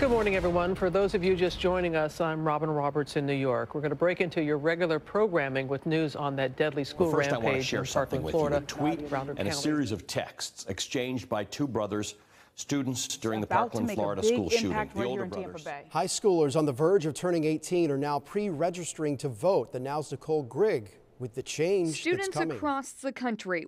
Good morning, everyone. For those of you just joining us, I'm Robin Roberts in New York. We're going to break into your regular programming with news on that deadly school well, first rampage I want to share in something Parkland, with Florida. you. A tweet Roundup and a series of texts exchanged by two brothers, students during the Parkland, Florida school shooting. impact The older here brothers. High schoolers on the verge of turning 18 are now pre-registering to vote. The Now's Nicole Grigg with the change Students that's across the country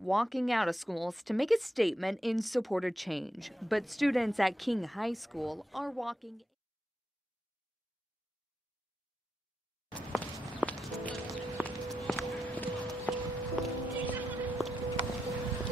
walking out of schools to make a statement in support of change. But students at King High School are walking.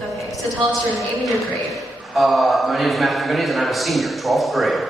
Okay, so tell us your name and your grade. Uh, my name is Matthew Gunnings and I'm a senior, 12th grade.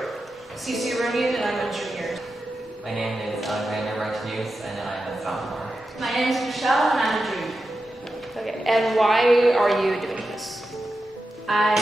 Cece Ronian and I'm a junior. My name is Michelle and I'm a junior. Okay, and why are you doing this? I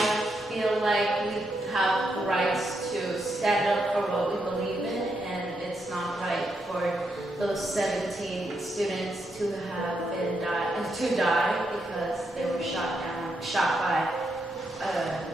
feel like we have the rights to stand up for what we believe in, and it's not right for those 17 students to have been die to die because they were shot down, shot by, uh,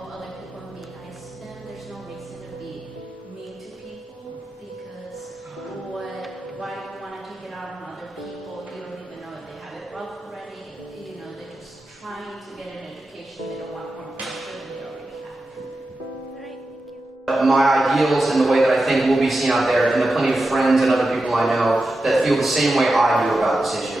My ideals and the way that I think will be seen out there, and the plenty of friends and other people I know that feel the same way I do about this issue,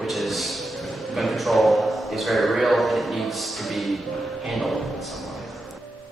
which is gun control is very real and it needs to be handled in some way.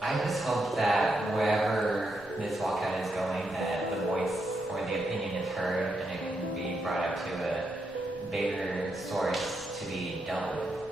I just hope that wherever this walkout is going, that the voice or the opinion is heard and it can be brought up to a bigger source to be dealt with.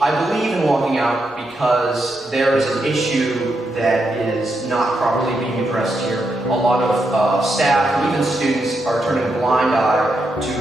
I believe in walking out because there is an issue that is not properly being addressed here. A lot of uh, staff and even students are turning a blind eye to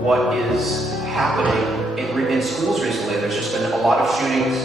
what is happening in, in schools recently. There's just been a lot of shootings,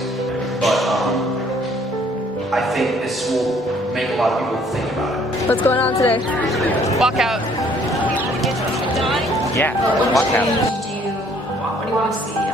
but um, I think this will make a lot of people think about it. What's going on today? Walkout. Yeah, What change do you want? What do you want to see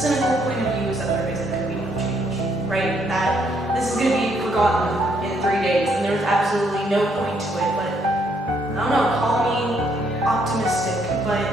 cynical point of view is that there isn't going to be no change, right? That this is going to be forgotten in three days, and there's absolutely no point to it. But I don't know. Call me optimistic, but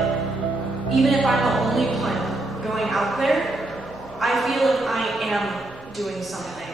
even if I'm the only one going out there, I feel like I am doing something.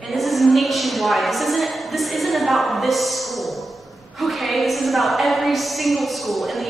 And this is nationwide. This isn't this isn't about this school. Okay? This is about every single school in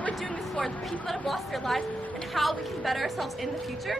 what we're doing this for, the people that have lost their lives, and how we can better ourselves in the future.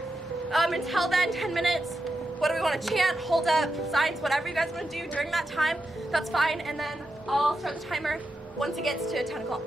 Um, until then, 10 minutes. What do we want to chant, hold up, signs, whatever you guys want to do during that time, that's fine. And then I'll start the timer once it gets to 10 o'clock.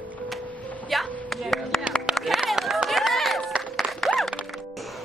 Yeah? Yeah. Okay, let's do this!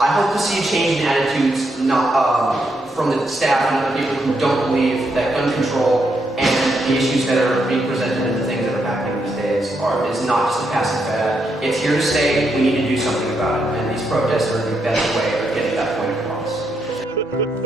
I hope to see a change in attitudes not, um, from the staff and other people who don't believe that gun control and the issues that are being presented and the things that are happening these days are is not just a passive fad. It's here to stay. We need to do something about it, and these protests are the best way of getting that point across.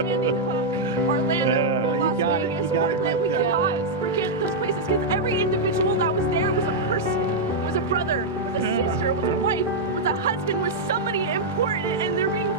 Sandy Hook, Orlando, Las Vegas, important we cannot forget those places because every individual that was there was a person, was a brother, was a sister, was a wife, was a husband, was somebody important, and they're being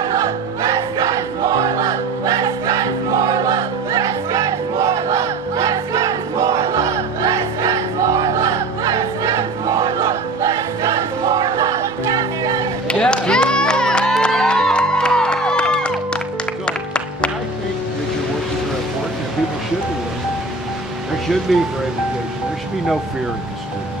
should be for education. There should be no fear in the schools.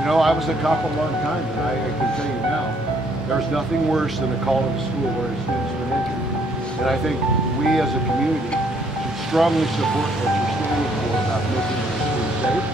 You know, I was a cop a long time, and I, I can tell you now, there's nothing worse than a call to the school where a student's been injured. And I think we as a community should strongly support what you're standing for about making the school safe.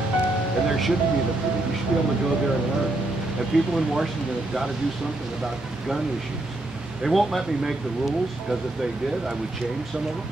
And there shouldn't be the fear. You should be able to go there and learn. And people in Washington have got to do something about gun issues. They won't let me make the rules because if they did, I would change some of them.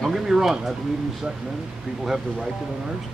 Don't get me wrong, I believe in the Second Amendment. People have the right to own arms,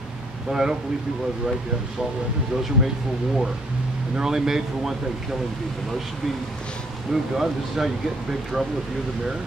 but I don't believe people have the right to have assault weapons. Those are made for war, and they're only made for one thing: killing people. Those should be moved on. This is how you get in big trouble if you're the mayor.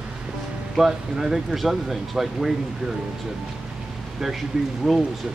But, and I think there's other things like waiting periods, and there should be rules that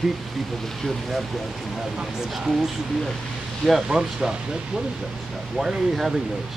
keep people that shouldn't have guns from having them. And schools should be a, yeah, bump stock. That, what is that stuff? Why are we having those?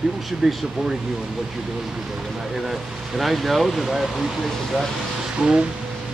People should be supporting you in what you're doing today. And I, and I, and I know that I appreciate the fact that the school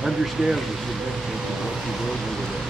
understands the significance of what you're doing today.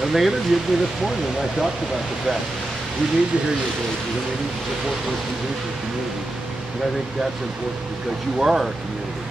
And they interviewed me this morning and I talked about the fact we need to hear your voices and we need to support those judicial communities. And I think that's important because you are our community.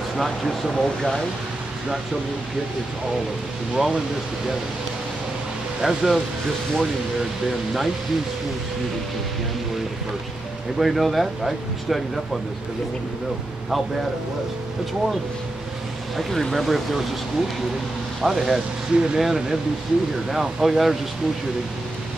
It's not just some old guy. It's not some little kid. It's all of us. And we're all in this together. As of this morning, there had been 19 school shootings since January the 1st. Anybody know that? I studied up on this because I wanted to know how bad it was. It's horrible. I can remember if there was a school shooting, I'd have had CNN and NBC here now. Oh yeah, there's a school shooting.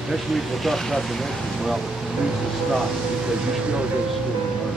Next week we'll talk about the next one. Well, needs to stop because you should be able to go to school and learn.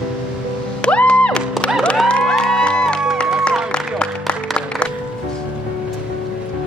That's how I feel.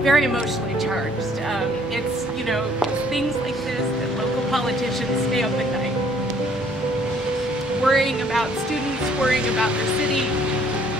very it's, you know, things like this that local politicians stay up at night worrying about students, worrying about their city,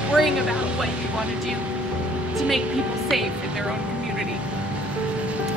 worrying about what you want to do to make people safe in their own community.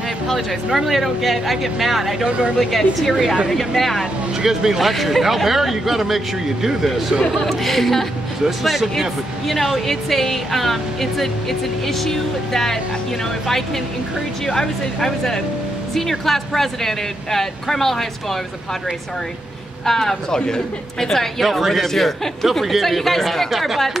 I apologize. Normally I don't get, I get mad. I don't normally get teary eyed. I get mad. She gets being lectured. Now, Mary, you got to make sure you do this. So, so this is significant. it's you know it's a um, it's a it's an issue that you know if I can encourage you I was a I was a senior class president at, at Carmel High School I was a Padre sorry um, It's all good. it's all right you Don't know forgive you. Don't forgive so you. you guys kicked our butts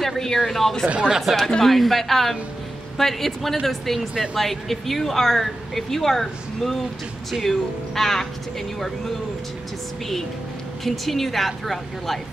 every year in all the sports so it's fine but um, but it's one of those things that like if you are if you are moved to act and you are moved to speak continue that throughout your life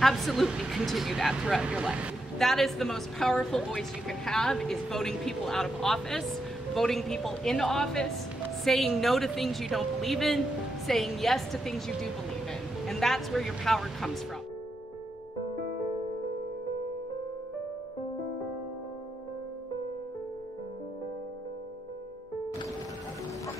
absolutely continue that throughout your life. That is the most powerful voice you can have is voting people out of office, voting people into office, saying no to things you don't believe in, saying yes to things you do believe in. And that's where your power comes from.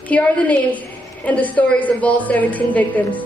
Here are the names and the stories of all 17 victims.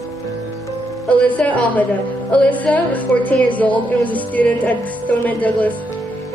Alyssa Alhadeff. Alyssa was 14 years old and was a student at Stoneman Douglas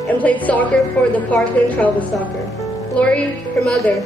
and played soccer for the Parkland Travel Soccer. Lori, her mother,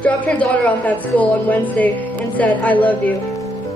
dropped her daughter off at school on Wednesday and said, I love you.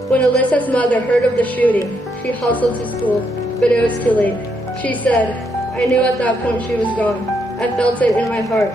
When Alyssa's mother heard of the shooting, she hustled to school, but it was too late. She said, I knew at that point she was gone. I felt it in my heart.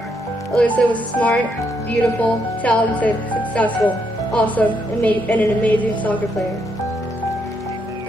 Alyssa was smart, beautiful, talented, successful, awesome, and an amazing soccer player.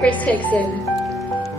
Chris Hixon.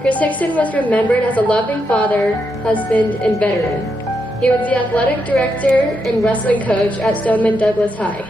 Chris Hixon was remembered as a loving father, husband, and veteran. He was the athletic director and wrestling coach at Stoneman Douglas High.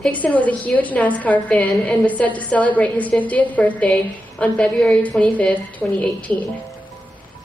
Hixon was a huge NASCAR fan and was set to celebrate his 50th birthday on February 25, 2018.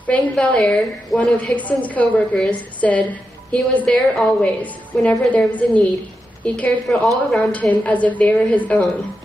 Frank Valaire, one of Hixon's co-workers, said, He was there always, whenever there was a need. He cared for all around him as if they were his own.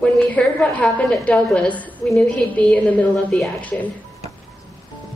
When we heard what happened at Douglas, we knew he'd be in the middle of the action.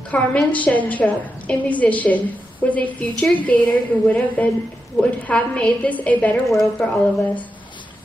Carmen Schentrup, a musician, was a future Gator who would have been would have made this a better world for all of us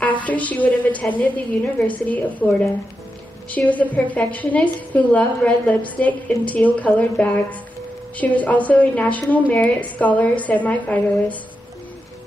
after she would have attended the University of Florida. She was a perfectionist who loved red lipstick and teal colored bags. She was also a National Merit Scholar semifinalist.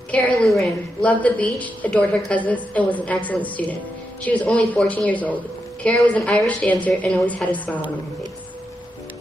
Cara Loughran loved the beach, adored her cousins, and was an excellent student. She was only 14 years old. Cara was an Irish dancer and always had a smile on her face.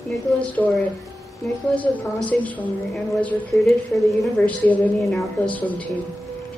Nicholas Dworet. Nick was a promising swimmer and was recruited for the University of Indianapolis swim team.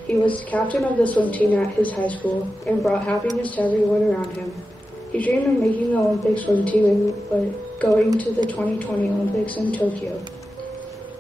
He was captain of the swim team at his high school and brought happiness to everyone around him. He dreamed of making the Olympic swim team and going to the 2020 Olympics in Tokyo.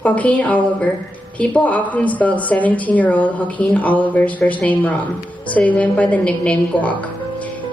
Joaquin Oliver. People often spelled 17-year-old Joaquin Oliver's first name wrong, so he went by the nickname Guac.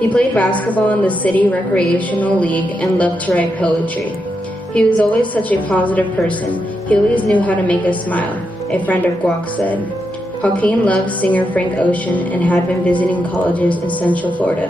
He played basketball in the city recreational league and loved to write poetry. He was always such a positive person. He always knew how to make us smile, a friend of Guac said. Joaquin loved singer Frank Ocean and had been visiting colleges in Central Florida.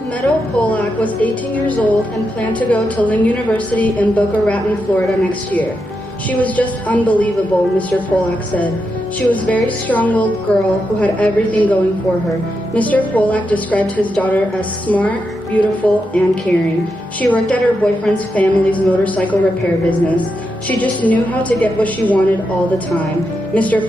Meadow Pollack was 18 years old and planned to go to Lynn University in Boca Raton, Florida next year. She was just unbelievable, Mr. Pollack said. She was a very strong-willed girl who had everything going for her. Mr. Pollack described his daughter as smart, beautiful, and caring. She worked at her boyfriend's family's motorcycle repair business. She just knew how to get what she wanted all the time. Mr.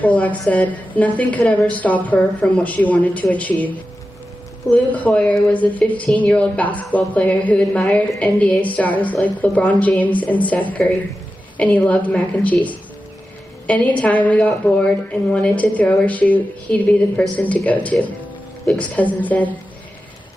Pollack said nothing could ever stop her from what she wanted to achieve. Luke Hoyer was a 15 year old basketball player who admired NBA stars like LeBron James and Steph Curry, and he loved mac and cheese. Anytime we got bored and wanted to throw or shoot, he'd be the person to go to, Luke's cousin said.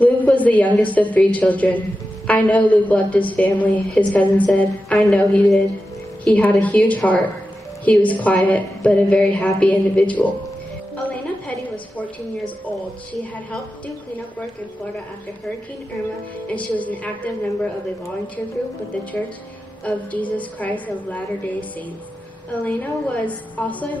Luke was the youngest of three children. I know Luke loved his family, his cousin said. I know he did. He had a huge heart. He was quiet, but a very happy individual. Alaina Petty was 14 years old. She had helped do cleanup work in Florida after Hurricane Irma, and she was an active member of a volunteer group with the Church of Jesus Christ of Latter-day Saints. Alaina was also a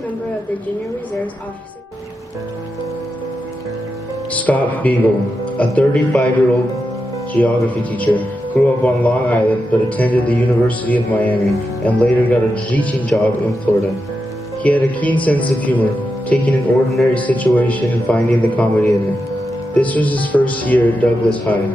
member of the Junior Reserves Officer. Scott Beigel, a 35-year-old geography teacher, grew up on Long Island but attended the University of Miami and later got a teaching job in Florida. He had a keen sense of humor, taking an ordinary situation and finding the comedy in it. This was his first year at Douglas High.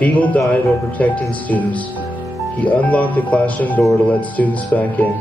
Beigel died while protecting students. He unlocked the classroom door to let students back in,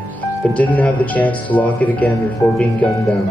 but didn't have the chance to lock it again before being gunned down.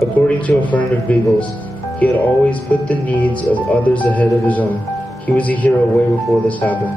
According to a friend of Beigel's, he had always put the needs of others ahead of his own. He was a hero way before this happened.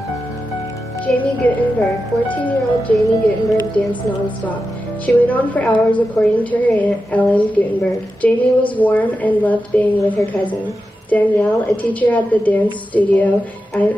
Jaime Guttenberg. 14-year-old Jaime Guttenberg danced nonstop. She went on for hours according to her aunt, Ellen Guttenberg. Jaime was warm and loved being with her cousin. Danielle, a teacher at the dance studio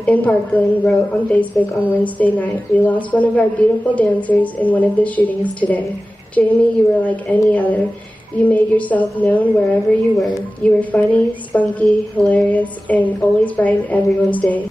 in Parkland, wrote on Facebook on Wednesday night, We lost one of our beautiful dancers in one of the shootings today. Jaime, you were like any other. You made yourself known wherever you were. You were funny, spunky, hilarious, and always brightened everyone's day.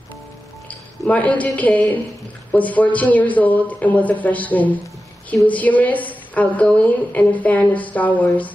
Martin Duque was 14 years old and was a freshman. He was humorous, outgoing, and a fan of Star Wars.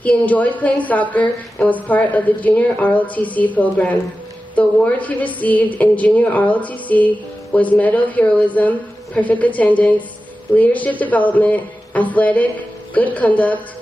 He enjoyed playing soccer and was part of the Junior ROTC program. The award he received in Junior ROTC was Medal of Heroism, Perfect Attendance, Leadership Development, Athletic, Good Conduct,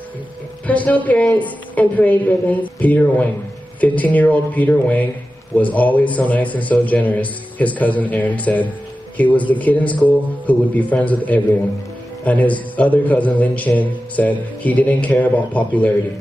Personal Appearance, and Parade Ribbons. Peter Wang. 15 year old Peter Wang was always so nice and so generous, his cousin Aaron said. He was the kid in school who would be friends with everyone. And his other cousin Lin Chin said he didn't care about popularity.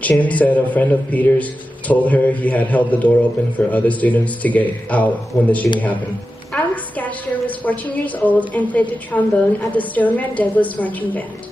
Chin said a friend of Peter's told her he had held the door open for other students to get out when the shooting happened. Alex Schachter was 14 years old and played the trombone at the Stoneman Douglas Marching Band.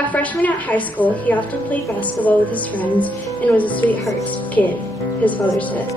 A freshman at high school, he often played basketball with his friends and was a sweetheart kid, his father said.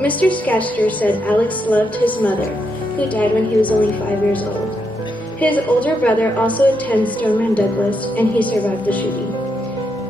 Mr. Schachter said Alex loved his mother, who died when he was only five years old. His older brother also attends Stoneman Douglas, and he survived the shooting.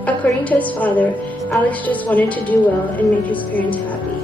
According to his father, Alex just wanted to do well and make his parents happy.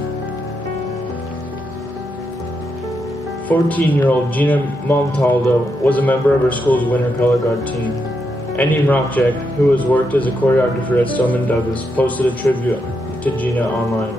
14-year-old Gina Montalto was a member of her school's winter color guard team. Andy Mrockjack, who has worked as a choreographer at Stoneman Douglas, posted a tribute to Gina online.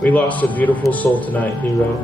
We lost a beautiful soul tonight, he wrote.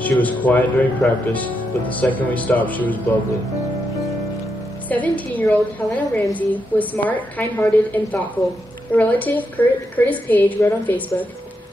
She was quiet during practice, but the second we stopped, she was bubbly. 17 year old Helena Ramsay was smart, kind hearted, and thoughtful. Her relative, Kurt, Curtis Page, wrote on Facebook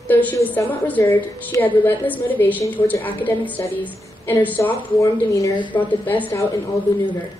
Though she was somewhat reserved, she had relentless motivation towards her academic studies, and her soft, warm demeanor brought the best out in all who knew her.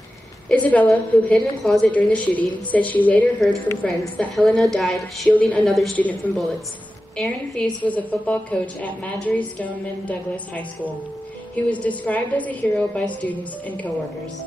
Isabella, who hid in a closet during the shooting, said she later heard from friends that Helena died shielding another student from bullets. Aaron Feast was a football coach at Marjory Stoneman Douglas High School. He was described as a hero by students and coworkers.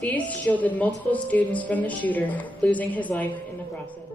Feast shielded multiple students from the shooter, losing his life in the process.